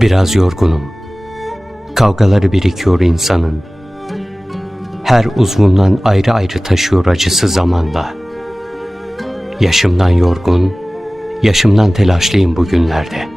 Biraz yorgunum. Kavgaları birikiyor insanın. Her uzvundan ayrı ayrı taşıyor acısı zamanla. Yaşımdan yorgun, yaşımdan telaşlıyım bugünlerde.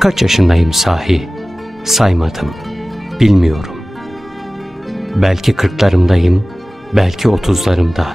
Kaç yaşındayım sahi? Saymadım. Bilmiyorum. Belki kırklarımdayım, belki otuzlarımda.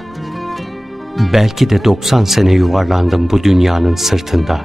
Belki de 90 sene yuvarlandım bu dünyanın sırtında.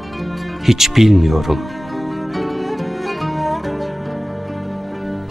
Hiç bilmiyorum.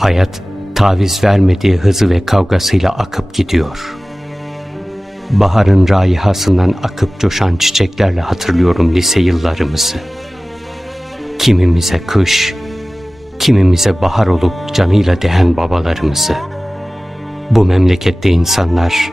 Hayat taviz vermediği hızı ve kavgasıyla akıp gidiyor. Baharın rayihasından akıp coşan çiçeklerle hatırlıyorum lise yıllarımızı. Kimimize kış, kimimize bahar olup canıyla dehen babalarımızı. Bu memlekette insanlar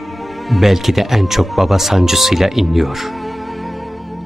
belki de en çok baba sancısıyla inliyor.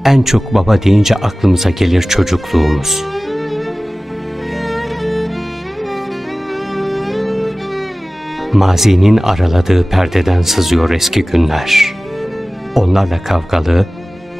En çok baba deyince aklımıza gelir çocukluğumuz. Mazinin araladığı perdeden sızıyor eski günler. Onlarla kavgalı,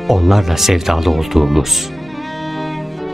onlarla sevdalı olduğumuz.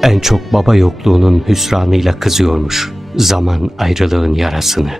En çok baba yokluğunun hüsranıyla kızıyormuş zaman ayrılığın yarasını.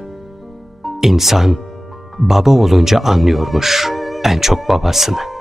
İnsan baba olunca anlıyormuş en çok babasını.